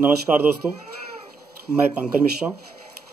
नमस्कार दोस्तों, मैं पंकज मिश्रा।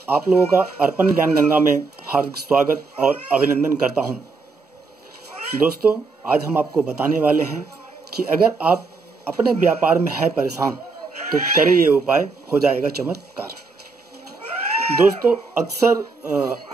आप लोगों का अर्पण ज्ञान गंगा में हार्दिक स्वागत और अभिनंदन करता हूँ। दोस्तों, आज हम आपको बताने वाले हैं कि अगर आप अपने व्यापार में है परेशान तो करें ये उपाय, हो जाएगा चमत्कार। दोस्तों, अक्सर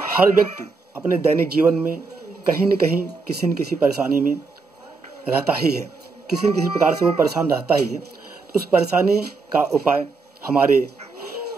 हर व्यक्ति अपने दैनिक जीवन में कहीं न कहीं किसी न किसी परेशानी में रहता ही है। किसी न किसी प्रकार से वो परेशान रहता ही है। उस परेशानी का उपाय हमारे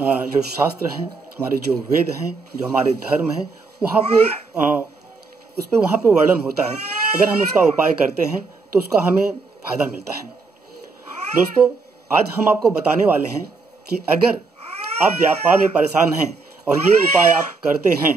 जो शास्त्र हैं, हमारे जो वेद हैं, जो हमारे धर्म हैं, वहाँ पे उस पर वहाँ पे वर्णन होता है। अगर हम उसका उपाय करते हैं तो उसका हमें फ़ायदा मिलता है। दोस्तों, आज हम आपको बताने वाले हैं कि अगर आप व्यापार में परेशान हैं और ये उपाय आप करते हैं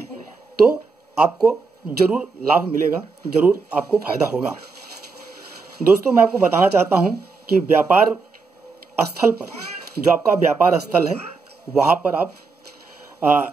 तो आपको ज़रूर लाभ मिलेगा, ज़रूर आपको फ़ायदा होगा। दोस्तों, मैं आपको बताना चाहता हूँ कि व्यापार स्थल पर जो आपका व्यापार स्थल है वहाँ पर आप आ,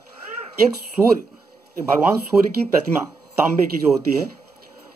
एक सूर्य भगवान सूर्य की प्रतिमा तांबे की जो होती है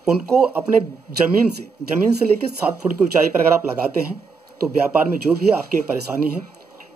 उनको अपने ज़मीन से ज़मीन से लेकर सात फुट की ऊंचाई पर अगर आप लगाते हैं तो व्यापार में जो भी आपके परेशानी है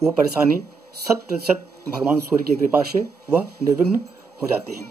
वो परेशानी शत प्रतिशत भगवान सूर्य की कृपा से वह निर्विघ्न हो जाती है।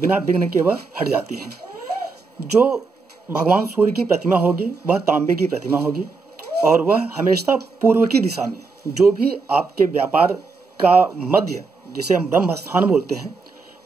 बिना विघ्न के वह हट जाती है। जो भगवान सूर्य की प्रतिमा होगी वह तांबे की प्रतिमा होगी और वह हमेशा पूर्व की दिशा में, जो भी आपके व्यापार का मध्य, जिसे हम ब्रह्म स्थान बोलते हैं,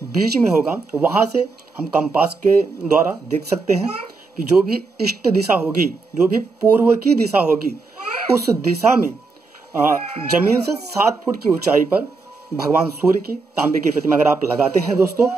बीच में होगा, वहाँ से हम कंपास के द्वारा देख सकते हैं कि जो भी इष्ट दिशा होगी, जो भी पूर्व की दिशा होगी, उस दिशा में ज़मीन से सात फुट की ऊंचाई पर भगवान सूर्य की तांबे की प्रतिमा अगर आप लगाते हैं दोस्तों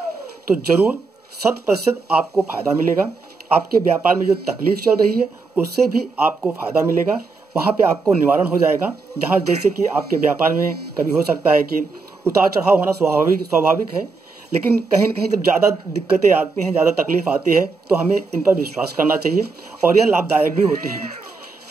तो ज़रूर शत प्रतिशत आपको फ़ायदा मिलेगा। आपके व्यापार में जो तकलीफ़ चल रही है, उससे भी आपको फ़ायदा मिलेगा। वहाँ पे आपको निवारण हो जाएगा। जहाँ जैसे कि आपके व्यापार में कभी हो सकता है कि उतार चढ़ाव होना स्वाभाविक स्वाभाविक है। लेकिन कहीं ना कहीं जब ज़्यादा दिक्कतें आती हैं, ज़्यादा तकलीफ़ आती है तो हमें इन पर विश्वास करना चाहिए और यह लाभदायक भी होते हैं।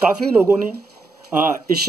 काफ़ी लोगों ने इस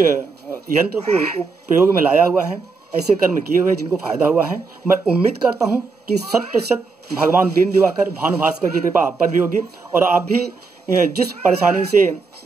यंत्र को प्रयोग में लाया हुआ है। ऐसे कर्म किए हुए जिनको फ़ायदा हुआ है। मैं उम्मीद करता हूँ कि शत प्रतिशत भगवान दीन दिवाकर, भानु भास्कर की कृपा आप पर भी होगी और आप भी जिस परेशानी से,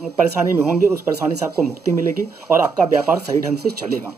परेशानी में होंगे, उस परेशानी से आपको मुक्ति मिलेगी और आपका व्यापार सही ढंग से चलेगा।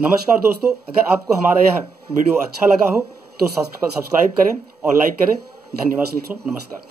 नमस्कार दोस्तों, अगर आपको हमारा यह वीडियो अच्छा लगा हो तो सब्सक्राइब करें और लाइक करें। धन्यवाद दोस्तों, नमस्कार।